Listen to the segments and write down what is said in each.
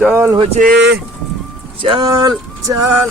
চল হয়েছে চল চল।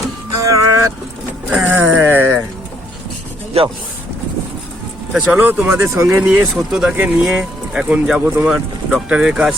যাও। তা চলো তোমাদের সঙ্গে নিয়ে সত্যতাকে নিয়ে এখন যাব তোমার ডক্টরের কাজ।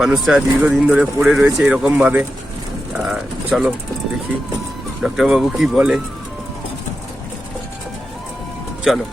মানুষটা দীর্ঘদিন ধরে পড়ে রয়েছে এরকম ভাবে চলো দেখি ডক্টরবাবু কি বলে। চলো।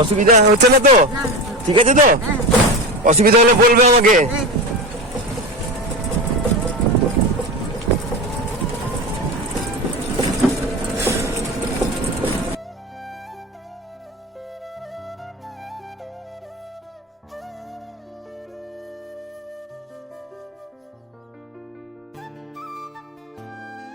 অসুবিধা হচ্ছে না তো? ঠিক আছে তো? অসুবিধা হলে বলবে আমাকে।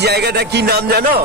জায়গাটা কি নাম জানো?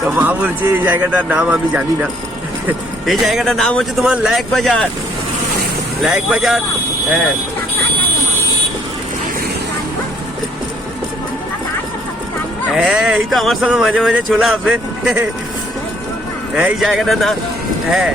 তো মা বলছে এই জায়গাটার নাম আমি জানি না। এই জায়গাটার নাম হচ্ছে তোমার লায়ক বাজার। লায়ক বাজার হ্যাঁ। হ্যাঁ এই তো আমার সঙ্গে মাঝে মাঝে চলে আসবে এই জায়গাটা না হ্যাঁ।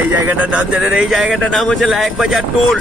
এই জায়গাটার নাম জানেন? এই জায়গাটার নাম হচ্ছে লায়ক বাজার টোল।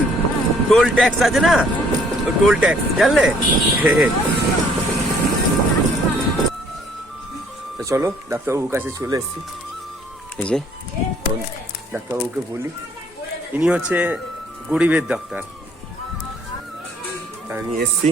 টোল ট্যাক্স আছে না? টোল ট্যাক্স জানলে? তো চলো ডাক্তারবাবুর কাছে চলে এসছি। এই যে। ডাক্তারবাবুকে বলি ইনি হচ্ছে গরিবের ডাক্তার। আমি এসছি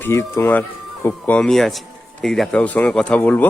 ভিড় তোমার খুব কমই আছে। এই ডাক্তারবাবুর সঙ্গে কথা বলব।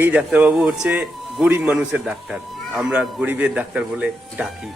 এই ডাক্তারবাবু হচ্ছে গরিব মানুষের ডাক্তার। আমরা গরিবের ডাক্তার বলে ডাকি।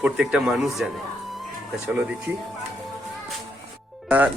প্রত্যেকটা মানুষ জানে। তা চলো দেখি।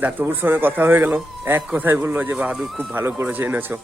ডাক্তারবাবুর সঙ্গে কথা হয়ে গেল। এক কথাই বলল যে, বাহাদুর খুব ভালো করেছে, এনেছো।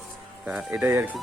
তা এটাই আর কি।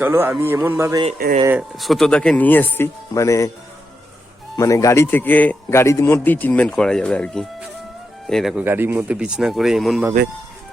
চলো, আমি এমন ভাবে সত্যতাকে নিয়ে এসছি। মানে মানে গাড়ি থেকে, গাড়ির মধ্যেই ট্রিটমেন্ট করা যাবে আর কি। এই দেখো, গাড়ির মধ্যে বিছনা করে এমন ভাবে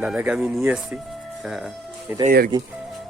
দাদাকে আমি নিয়ে এসছি। এটাই আর কি।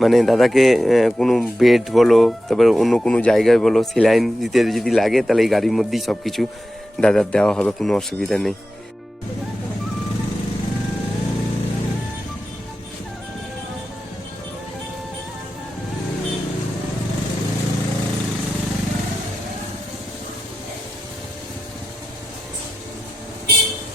মানে দাদাকে আহ, কোনো বেড বলো তারপর অন্য কোনো জায়গায় বলো সেলাইন দিতে যদি লাগে তাহলে এই গাড়ির মধ্যেই সব কিছু দাদার দেওয়া হবে কোনো অসুবিধা নেই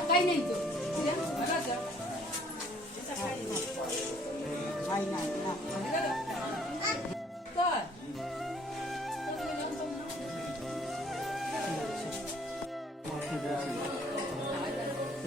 काही नाही तो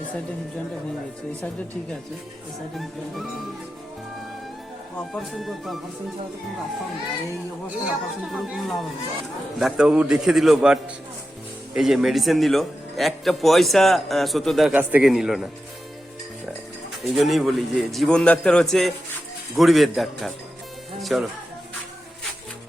এই সাইডে হিপ জয়েন্টটা ভেঙে গেছে এই সাইডে ঠিক আছে এই সাইডে হিপ জয়েন্টটা ভেঙে গেছে। অপারেশন করতে অপারেশন ছাড়া তো কোনো রাস্তা নেই। আর এই অবস্থায় অপারেশন করে কোনো লাভ হবে না। ডাক্তারবাবু দেখে দিল বাট এই যে মেডিসিন দিল একটা পয়সা সত্যদার কাছ থেকে নিল না। এই জন্যই বলি যে জীবন ডাক্তার হচ্ছে গরিবের ডাক্তার। চলো।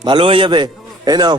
ভালো হয়ে যাবে? এই নাও।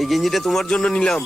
এই গেঞ্জিটা তোমার জন্য নিলাম।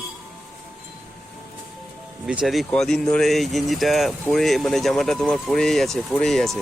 বেচারি কদিন ধরে এই গেঞ্জিটা পরে মানে জামাটা তোমার পরেই আছে পরেই আছে।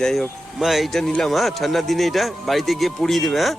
যাই হোক, মা, এইটা নিলাম হ্যাঁ? ঠান্ডার দিনে এটা বাড়িতে গিয়ে পরিয়ে দেবে হ্যাঁ?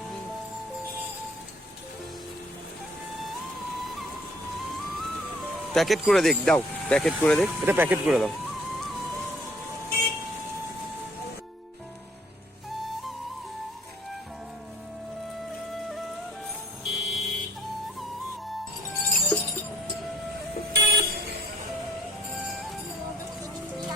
প্যাকেট করে দেখ, দাও, প্যাকেট করে দেখ, এটা প্যাকেট করে দাও।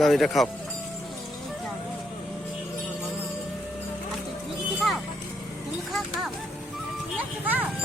না এটা খাও।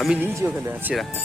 আমি নিয়েছি ওখানে আছি রাখা।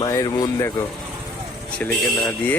মায়ের মন দেখো ছেলেকে না দিয়ে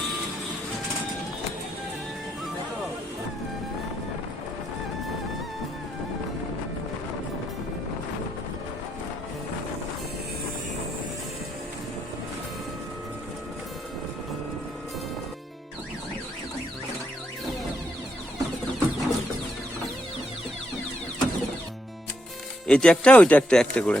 এটা একটা ওইটা একটা একটা করে।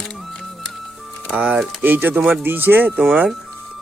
আর এইটা তোমার দিয়েছে তোমার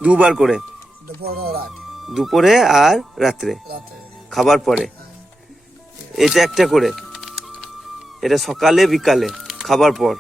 দুবার করে। দুপুরে আর রাত্রে। খাবার পরে। এটা একটা করে। এটা সকালে বিকালে খাবার পর।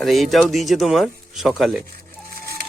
আর এইটাও দিয়েছে তোমার সকালে।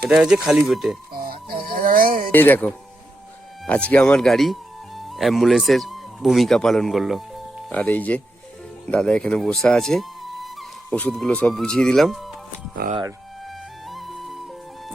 এটা হচ্ছে খালি পেটে। এই দেখো আজকে আমার গাড়ি অ্যাম্বুলেন্সের ভূমিকা পালন করল। আর এই যে দাদা এখানে বসে আছে। ওষুধগুলো সব বুঝিয়ে দিলাম। আর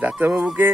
ডাক্তারবাবুকে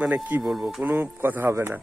মানে কি বলব, কোনো কথা হবে না।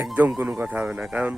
একদম কোনো কথা হবে না, কারণ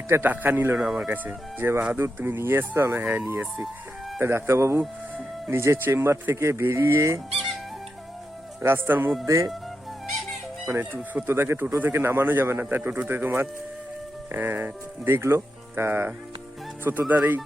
একটা টাকা নিল না আমার কাছে। যে, বাহাদুর, তুমি নিয়ে এসছো? আমি হ্যাঁ নিয়ে এসছি। তা ডাক্তারবাবু নিজের চেম্বার থেকে বেরিয়ে রাস্তার মধ্যে মানে সত্যদাকে টোটো থেকে নামানো যাবে না, তা টোটোতে তোমার দেখল। তা সত্যদার এই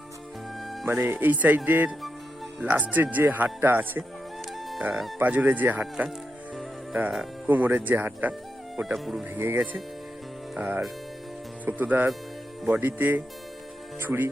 মানে এই সাইডের লাস্টের যে হাটটা আছে পাজরের যে হাটটা কোমরের যে হাটটা, ওটা পুরো ভেঙে গেছে। আর সত্যদার বডিতে ছুরি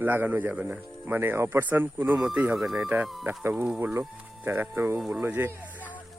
লাগানো যাবে না। মানে অপারেশন কোনো মতেই হবে না। এটা ডাক্তারবাবু বলল, তা ডাক্তারবাবু বলল যে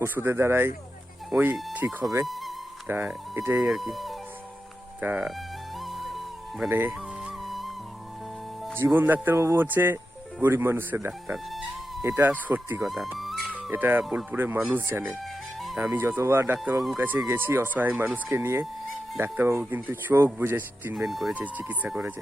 ওষুধের দ্বারাই ওই ঠিক হবে। তা এটাই আর কি। তা মানে জীবন ডাক্তারবাবু হচ্ছে গরিব মানুষের ডাক্তার। এটা সত্যি কথা। এটা বোলপুরের মানুষ জানে। আমি যতবার ডাক্তারবাবুর কাছে গেছি, অসহায় মানুষকে নিয়ে, ডাক্তারবাবু কিন্তু চোখ বুঝে ট্রিটমেন্ট করেছে, চিকিৎসা করেছে।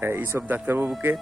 তাই এইসব ডাক্তারবাবুকে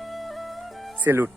সেলুট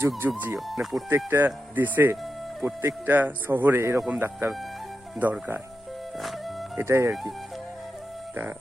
যুগ যুগ জিও। না প্রত্যেকটা দেশে, প্রত্যেকটা শহরে এরকম ডাক্তার দরকার। এটাই আর কি। তা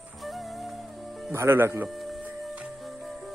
ভালো লাগল।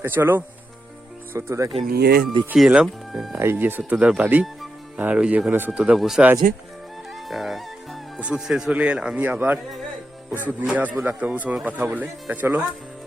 তা চলো, সত্যদাকে নিয়ে দেখিয়ে এলাম। এই যে সত্যদার বাড়ি, আর ওই যে ওখানে সত্যদা বসে আছে। ওষুধ শেষ হলে আমি আবার ওষুধ নিয়ে আসব ডাক্তারবাবুর সঙ্গে কথা বলে। তা চলো,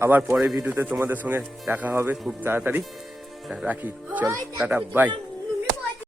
আবার পরের ভিডিওতে তোমাদের সঙ্গে দেখা হবে খুব তাড়াতাড়ি। রাখি, চলো, টাটা বাই